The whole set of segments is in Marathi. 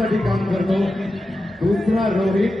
भारतासाठी काम करतो. दुसरा रोहित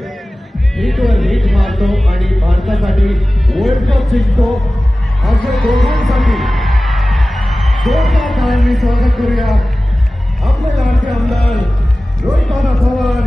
हिटवर हिट मारतो आणि भारतासाठी वर्ल्ड कप जिंकतो. अशा दोघांसाठी जोरदार काळांनी स्वागत करूया. आपले लाडके आमदार Rohit dada Pawar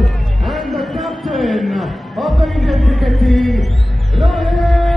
and the captain of the Indian cricket team Rohit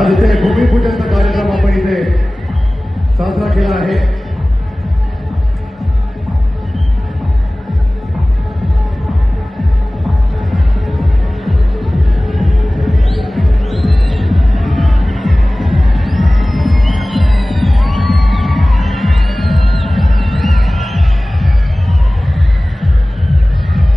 आज इथे भूमिपूजनचा कार्यक्रम आपण इथे साजरा केला आहे.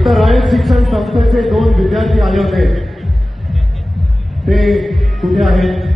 इथं शिक्षण संस्थेचे दोन विद्यार्थी आले होते. ते कुठे आहेत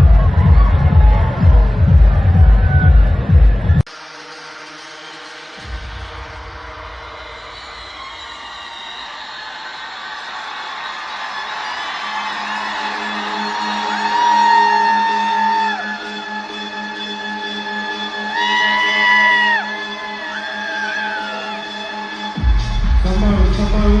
सांभाळून सांभाळून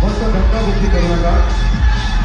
फक्त धक्काबुक्की करू नका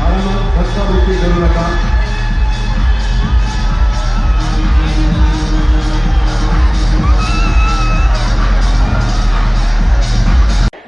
आरामात धक्काबुक्की करू नका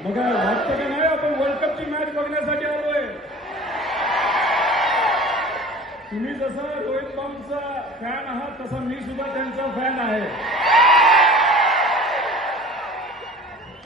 बघा काय वाटतं का नाही आपण वर्ल्ड कपची मॅच बघण्यासाठी आलोय? तुम्ही जसा रोहित पंपचा फॅन आहात तसा मी सुद्धा त्यांचा फॅन आहे.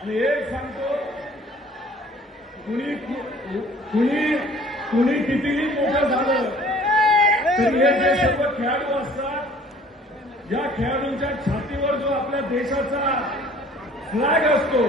आणि एक सांगतो कुणी कुणी कुणी कितीही मोठं झालं तरी हे जे सर्व खेळाडू असतात या खेळाडूंच्या छातीवर जो आपल्या देशाचा फ्लॅग असतो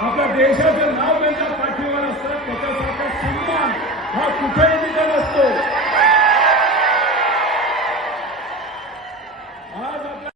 आपल्या देशाचं नाव त्यांच्या पाठीवर असतात त्याच्या